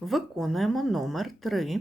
Виконуємо номер 3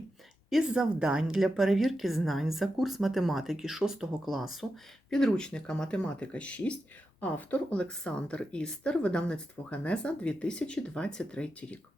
із завдань для перевірки знань за курс математики 6 класу, підручника Математика 6, автор Олександр Істер, видавництво Генеза 2023 рік.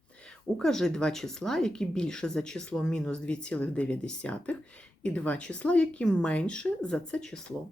Укажи два числа, які більше за число мінус 2,9, і два числа, які менше за це число.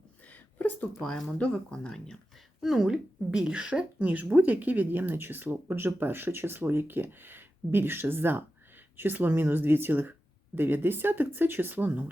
Приступаємо до виконання. 0 більше, ніж будь-яке від'ємне число. Отже, перше число, яке більше за число мінус 2,9 це число 0.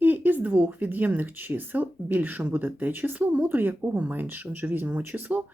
І із двох від'ємних чисел більшим буде те число, модуль якого менше. Отже, візьмемо число,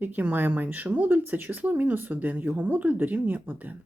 яке має менший модуль, це число мінус 1, його модуль дорівнює 1.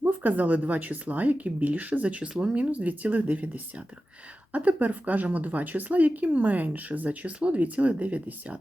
Ми вказали два числа, які більше за число мінус 2,9. А тепер вкажемо два числа, які менше за число 2,9.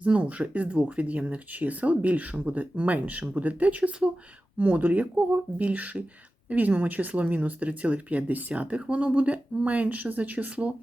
Знову ж із двох від'ємних чисел більшим буде, меншим буде те число, модуль якого більший. Візьмемо число мінус 3,5, воно буде менше за число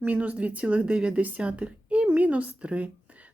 мінус 2,9 і мінус 3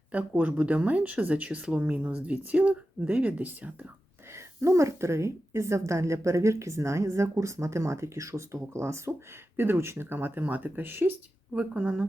також буде менше за число мінус 2,9. Номер 3 із завдань для перевірки знань за курс математики 6 класу підручника математика 6 виконано.